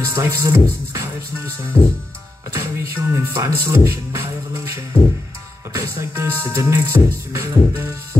life is a nuisance, life's no sense. I try to be human, find a solution, my evolution. A place like this, it didn't exist, you made like this.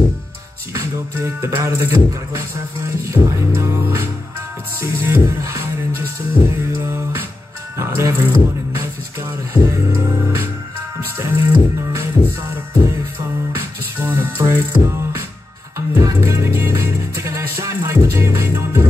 So you can go pick the bad or the good, got a glass half full. I know, it's easier to hide than just to lay low. Not everyone in life has got a halo. I'm standing in the red inside a payphone. Just wanna break, no. I'm not gonna give in. Take a last shot, Michael J. Wayne. No,